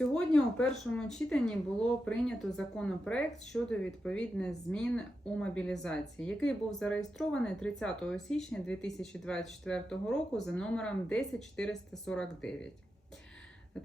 Сьогодні у першому читанні було прийнято законопроект щодо відповідних змін у мобілізації, який був зареєстрований 30 січня 2024 року за номером 10449.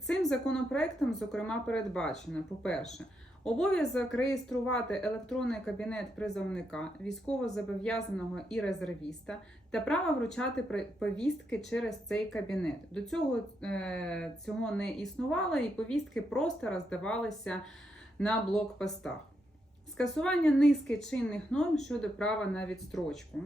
Цим законопроектом, зокрема, передбачено, по-перше, обов'язок реєструвати електронний кабінет призовника, військовозобов'язаного і резервіста та право вручати повістки через цей кабінет. До цього е, цього не існувало, і повістки просто роздавалися на блокпостах. Скасування низки чинних норм щодо права на відстрочку.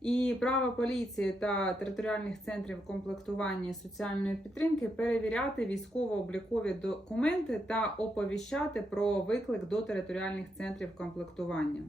І право поліції та територіальних центрів комплектування соціальної підтримки перевіряти військово-облікові документи та оповіщати про виклик до територіальних центрів комплектування.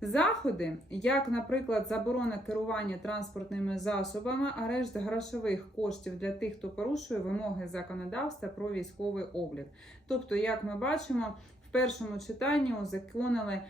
Заходи, як, наприклад, заборона керування транспортними засобами, арешт грошових коштів для тих, хто порушує вимоги законодавства про військовий облік. Тобто, як ми бачимо, в першому читанні узаконили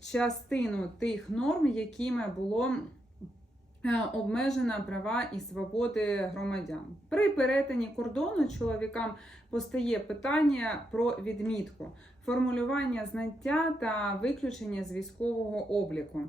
частину тих норм, якими було е, обмежено права і свободи громадян. При перетині кордону чоловікам постає питання про відмітку, формулювання знаття та виключення з військового обліку,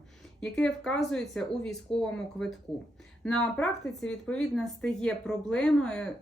яке вказується у військовому квитку. На практиці відповідно стає проблемою, е,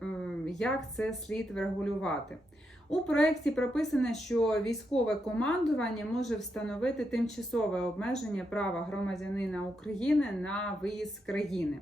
як це слід врегулювати. У проєкті прописано, що військове командування може встановити тимчасове обмеження права громадянина України на виїзд з країни.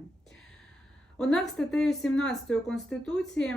Однак статтею 17 Конституції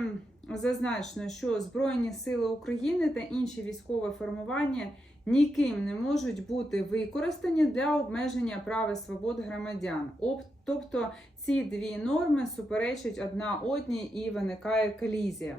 зазначено, що Збройні Сили України та інші військові формування ніким не можуть бути використані для обмеження прав і свобод громадян. Об- Тобто ці дві норми суперечать одна одній і виникає колізія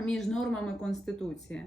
між нормами Конституції.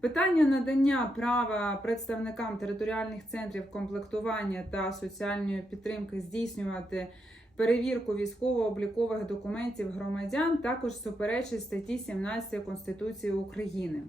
Питання надання права представникам територіальних центрів комплектування та соціальної підтримки здійснювати перевірку військово-облікових документів громадян також суперечить статті 17 Конституції України.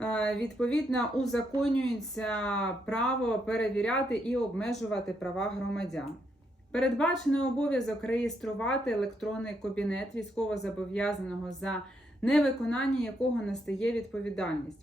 Е, Відповідно, узаконюється право перевіряти і обмежувати права громадян. Передбачений обов'язок реєструвати електронний кабінет військовозобов'язаного за невиконання якого настає відповідальність.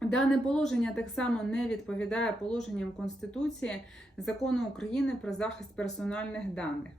Дане положення так само не відповідає положенням Конституції закону України про захист персональних даних.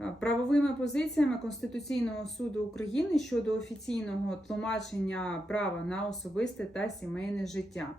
Е, Правовими позиціями Конституційного суду України щодо офіційного тлумачення права на особисте та сімейне життя.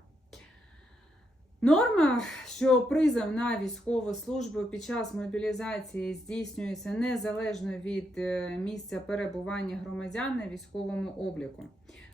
Норма, що призов на військову службу під час мобілізації здійснюється незалежно від е, місця перебування громадян на військовому обліку.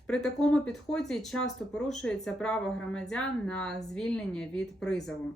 При такому підході часто порушується право громадян на звільнення від призову,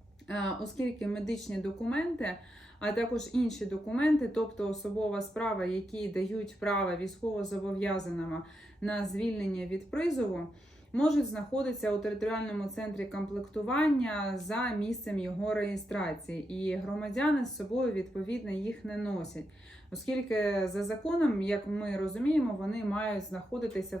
Е, оскільки медичні документи, а також інші документи, тобто особова справа, які дають право військовозобов'язаному на звільнення від призову, можуть знаходитися у територіальному центрі комплектування за місцем його реєстрації, і громадяни з собою відповідно їх не носять, оскільки за законом, як ми розуміємо, вони мають знаходитися в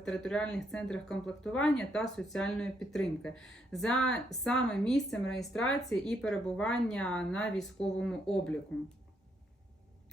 територіальних центрах комплектування та соціальної підтримки за саме місцем реєстрації і перебування на військовому обліку.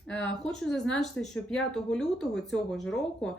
Е, Хочу зазначити, що 5 лютого цього ж року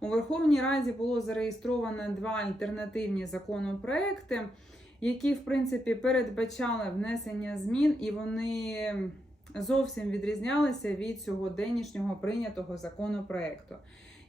у Верховній Раді було зареєстровано два альтернативні законопроекти, які, в принципі, передбачали внесення змін, і вони зовсім відрізнялися від сьогоденнішнього прийнятого законопроекту.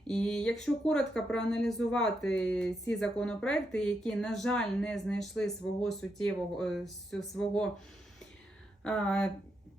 І якщо коротко проаналізувати ці законопроекти, які, на жаль, не знайшли свого суттєвого е, свого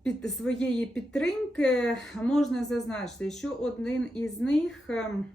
під своєї підтримки, можна зазначити, що один із них ем,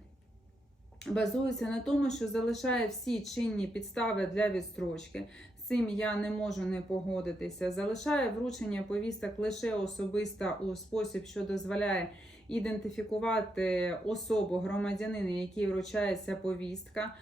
базується на тому, що залишає всі чинні підстави для відстрочки. З цим я не можу не погодитися. Залишає вручення повісток лише особисто у спосіб, що дозволяє ідентифікувати особу громадянина, якій вручається повістка.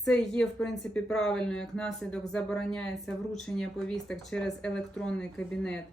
Це є, в принципі, правильно, як наслідок забороняється вручення повісток через електронний кабінет.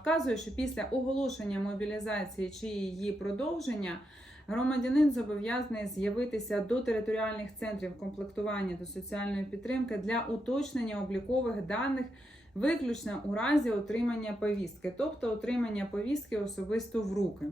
Вказує, що після оголошення мобілізації чи її продовження громадянин зобов'язаний з'явитися до територіальних центрів комплектування та соціальної підтримки для уточнення облікових даних виключно у разі отримання повістки, тобто отримання повістки особисто в руки.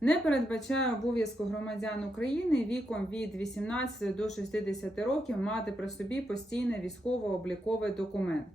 не передбачає обов'язку громадян України віком від 18 до 60 років мати при собі постійний військово-обліковий документ,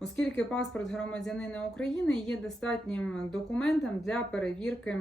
оскільки паспорт громадянина України є достатнім документом для перевірки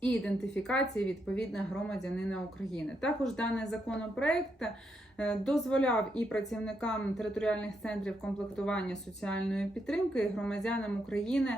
і ідентифікації відповідно громадянина України. Також даний законопроект е, дозволяв і працівникам територіальних центрів комплектування соціальної підтримки, і громадянам України.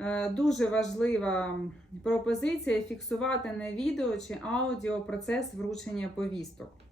Е, Дуже важлива пропозиція фіксувати на відео чи аудіо процес вручення повісток.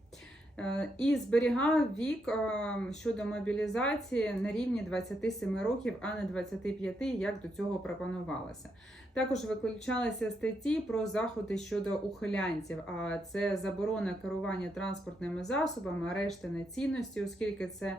Е, І зберігав вік е, щодо мобілізації на рівні 27 років, а не 25, як до цього пропонувалося. Також виключалися статті про заходи щодо ухилянців, а це заборона керування транспортними засобами, арешти на цінності, оскільки це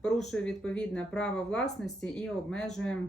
порушує відповідне право власності і обмежує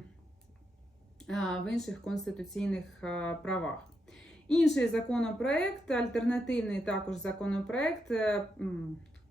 в інших конституційних правах. Інший законопроект, альтернативний також законопроект, е,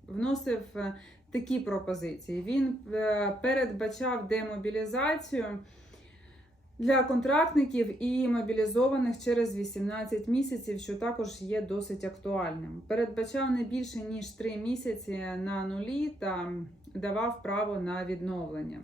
вносив е, такі пропозиції. Він е, передбачав демобілізацію для контрактників і мобілізованих через 18 місяців, що також є досить актуальним. Передбачав не більше ніж 3 місяці на нулі та давав право на відновлення.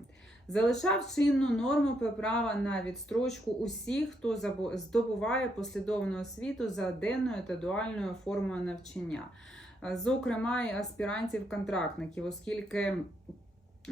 Залишав чинну норму про право на відстрочку усіх, хто здобуває послідовну освіту за денною та дуальною формою навчання, Е, зокрема і аспірантів-контрактників, оскільки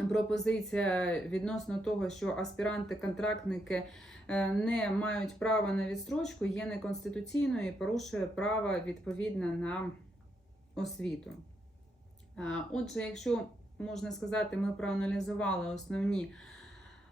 пропозиція відносно того, що аспіранти-контрактники е, не мають права на відстрочку, є неконституційною і порушує право відповідно на освіту. Е, Отже, якщо можна сказати, ми проаналізували основні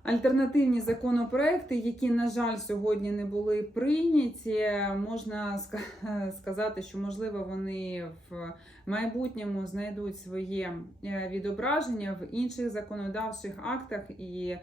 альтернативні законопроекти, які, на жаль, сьогодні не були прийняті. Можна сказати, що можливо вони в майбутньому знайдуть своє е, відображення в інших законодавчих актах і.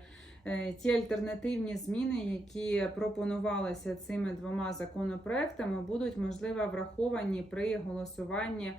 е, Ті альтернативні зміни, які пропонувалися цими двома законопроектами, будуть можливо враховані при голосуванні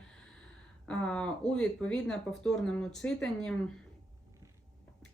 у відповідно повторному читанні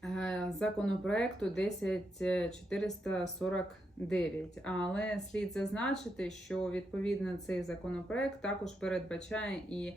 е, законопроекту 10449. Але слід зазначити, що відповідно цей законопроект також передбачає і е,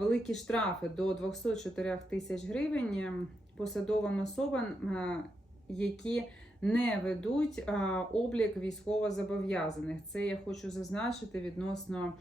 великі штрафи до 204 тисяч гривень е, посадовим особам, е, які не ведуть е, облік військовозобов'язаних. Це я хочу зазначити відносно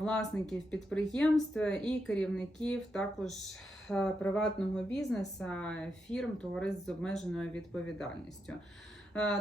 власників підприємств і керівників також приватного бізнесу, фірм, товариств з обмеженою відповідальністю.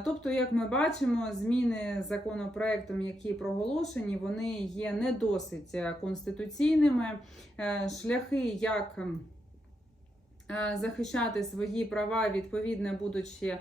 Тобто, як ми бачимо, зміни законопроектом, які проголошені, вони є не досить е, конституційними. Е, Шляхи, як е, захищати свої права, відповідно, будучи е,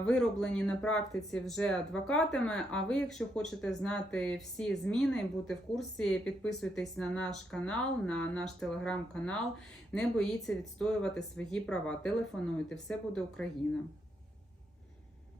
вироблені на практиці вже адвокатами. А ви, якщо хочете знати всі зміни, бути в курсі, підписуйтесь на наш канал, на наш телеграм-канал. Не боїться відстоювати свої права. Телефонуйте, все буде Україна.